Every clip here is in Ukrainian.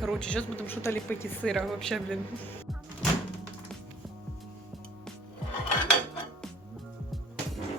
Короче, сейчас будем что-то лепить из сыра. Вообще, блин.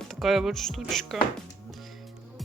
Такая вот штучка.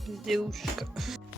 Сделушка.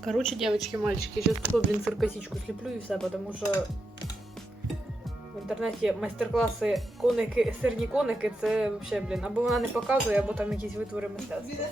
Короче, девочки, мальчики, сейчас такой, блин, сыркосичку слеплю и все, потому что в інтернеті майстер-класи коники, сирні коники, це вообще, блін, або вона не показує, або там якісь витвори мистецтва.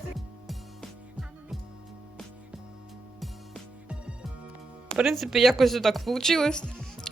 Принципі, якось так вийшло,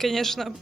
звісно.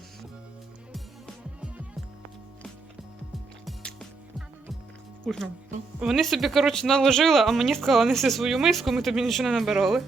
Вкусно. Вони собі, коротше, наложили, а мені сказали, неси свою миску, ми тобі нічого не набирали.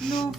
Ну.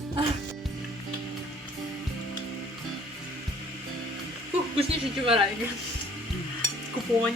Фух, вкусніше, ніж вареники. Куповані.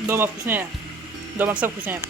Дома вкусніше. Дома все вкусніше.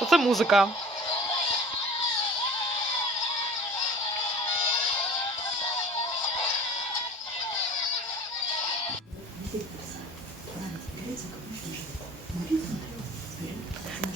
Оце музика.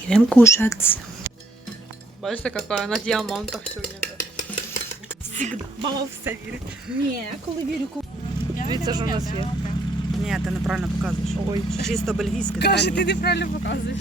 Идем кушать. Бачите, яка на діамантах сьогодні. Всегда. Мама все вірить. Ні, коли вірю, коли... Дивіться, що в нас є. Ні, ти неправильно показуєш. Ой. Чисто бельгійське. Каже, ти неправильно показуєш.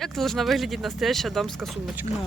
Як должна виглядати настояща дамська сумочка? Ну,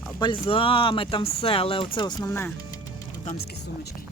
а бальзами, там все, але оце основне. Дамські сумочки.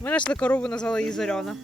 Ми знайшли корову, назвали її Зоряна.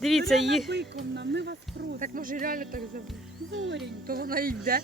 Дивіться, її. Виконна, ми вас просимо. Так може реально так зовут? Зорінь, То вона йде.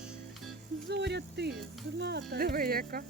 зоря ти, злата. Диви, яка.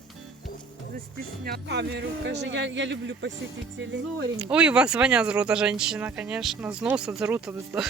Застісня камеру, каже, я, я люблю посетителей. Зорінь. Ой, у вас воня з рота женщина, конечно. З носа, з рота, не знаю.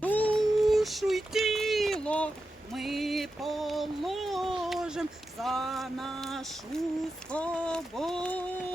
Душу й тіло ми положим за нашу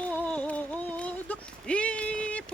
свободу і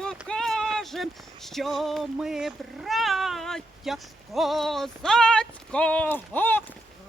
покажем, що ми браття козацького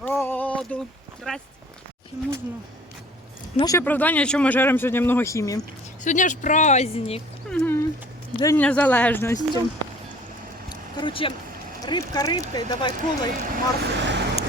роду. Здрасте. Можна. Наше оправдання, чому ми жаримо сьогодні много хімії. Сьогодні ж праздник. День незалежності. Короче, рибка, рибка, і давай кола і марку.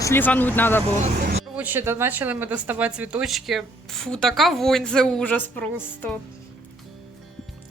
Шліфануть треба було. Короче, да, почали ми доставати цвіточки. Фу, така вонь, це ужас просто.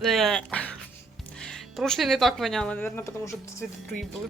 Е. Прошлі не так воняло, наверное, тому що тут цвіти другі були.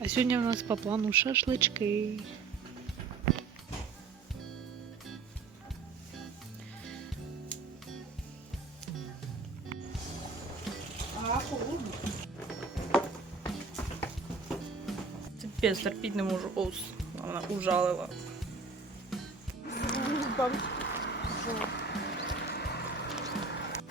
А сьогодні у нас по плану шашлички. Терпіть не можу ос. Вона ужалила.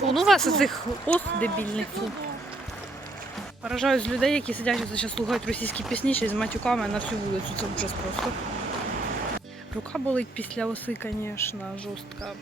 Фу, ну вас цих ос дебільних. Фу. Поражаю з людей, які сидять і зараз слухають російські пісні ще з матюками на всю вулицю. Це ужас просто. Рука болить після оси, звісно, жорстка.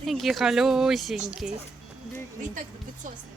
Такий халюсенький. Він так відсосні.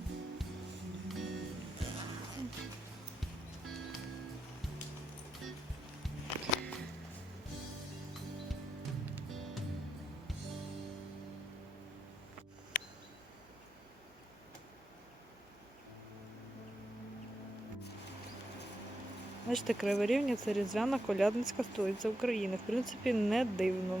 Бачите, Криворівня це різдвяна колядницька столиця України. В принципі, не дивно.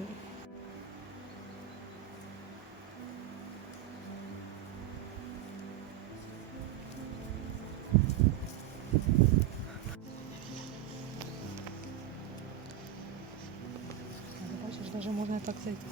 Бачиш, навіть можна так зайти.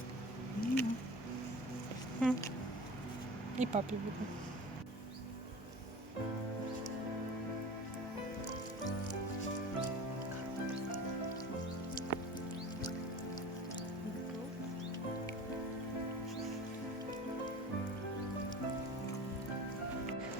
І папі видно.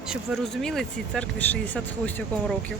Щоб ви розуміли, цій церкві 60 з хвостиком років.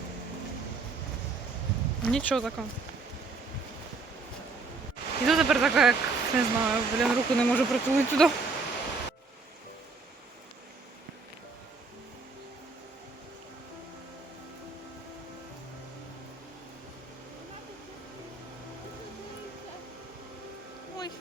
Нічого такого. І тут тепер така, як не знаю, блін, руку не можу притулити туди. Ой.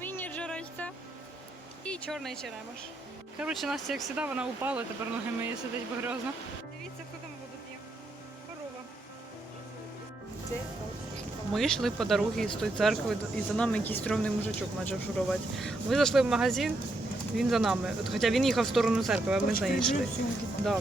Міні-джерельце і чорний черемош. Коротше, Настя, як завжди, вона упала, тепер ноги мої сидить бо грязно. Дивіться, хто там воду п'є. Корова. Ми йшли по дорозі з тої церкви, і за нами якийсь стрьомний мужичок почав шурувати. Ми зайшли в магазин, він за нами. От, хоча він їхав в сторону церкви, а ми з нею йшли. Да.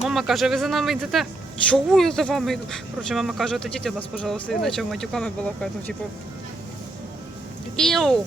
Мама каже, ви за нами йдете? Чого я за вами йду? Коротше, мама каже, отойдіть від нас, пожалуйста, і почав матюками балакати, ну, типу. Іу!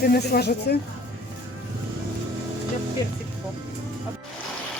Ти не смажеться?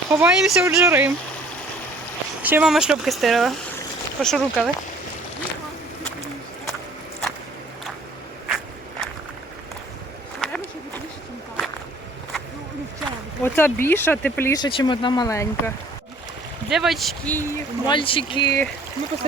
Ховаємося у джари. Ще мама шлюпки стирила. Пошурукали. Оця більша тепліша, ніж одна маленька. Дівчатки, мальчики,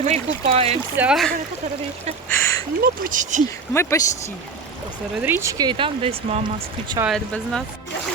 ми купаємося. Ну, почти. Ми почти. Посеред річки і там десь мама скучає без нас.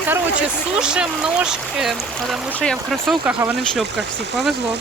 Коротше, сушим ножки, тому що я в кросовках, а вони в шльопках всі. Повезло.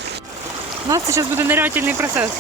У нас це зараз буде нерятельний процес.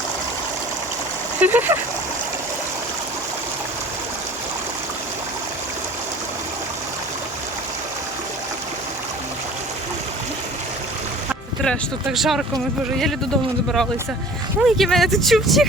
Треш, тут так жарко, ми боже, єлі додому добиралися. Ой, який в мене тут чубчик.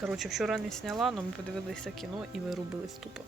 Коротше, вчора не сняла, але ми подивилися кіно і вирубились тупо.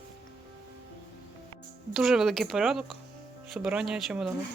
Дуже великий порядок. Собирання чемодану.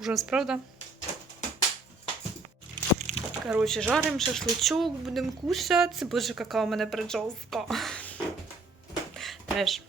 Ужас, правда? Коротше, жаримо шашличок, будемо кушати. Боже, яка у мене прическа. Теж.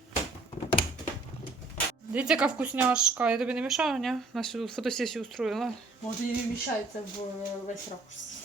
Дивіться, яка вкусняшка. Я тобі не мішаю, ні? Нас тут фотосесію устроїла. Може, не вміщається в е, весь ракурс.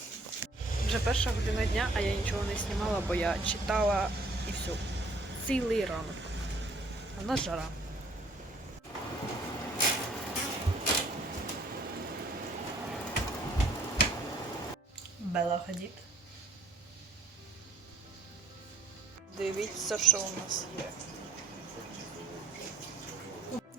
Вже перша година дня, а я нічого не знімала, бо я читала і все. Цілий ранок. А в нас жара. Бела ходить. Дивіться, що у нас є.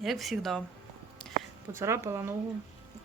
Як завжди, поцарапала ногу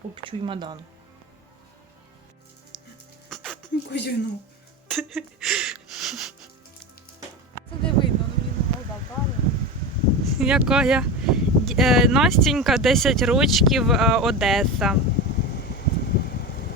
об чуймадан. Кузину. Це не видно, ну мені не голда. Яка я? Е, 10 років, е, Одеса.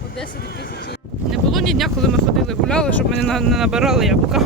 Одеса 2000. Не було ні дня, коли ми ходили гуляли, щоб ми не не набирали яблука.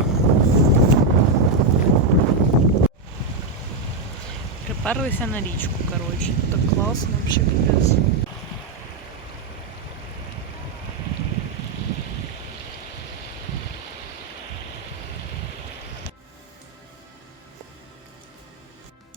Приперлися на річку, коротше. Так класно, взагалі капець.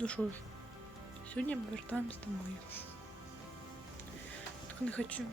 Ну що ж, сьогодні ми вертаємось домой. Так не хочу.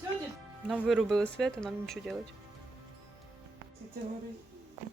Сьогодні Нам вирубили свет, и нам ничего делать. це горить.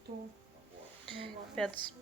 То. Пец.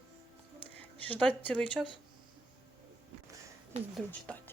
Ще ждать цілий час? Буду читати.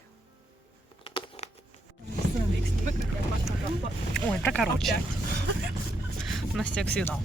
Ой, та короче. Настя, як всегда.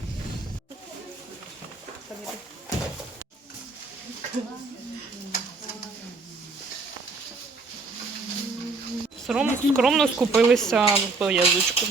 Скромно, скромно скупилися в поїздочку.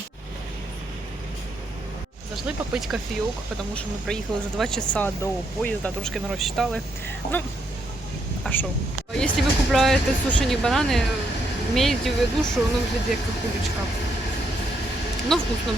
Зайшли попити кофійок, тому що ми проїхали за 2 часа до поїзда, трошки не розчитали. Ну, а що? Якщо ви купуєте сушені банани, майте в виду, що воно виглядає як кулечка. Ну, вкусно.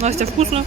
Настя, вкусно?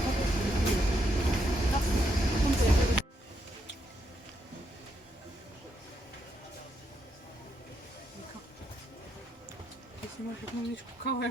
Я знімаю невеличку каву.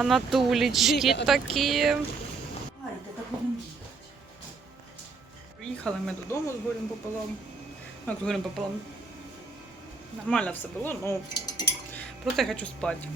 Манатулечки такі. Приїхали ми додому з горем пополам. Ну, як з горем пополам. Нормально все було, але проте хочу спати.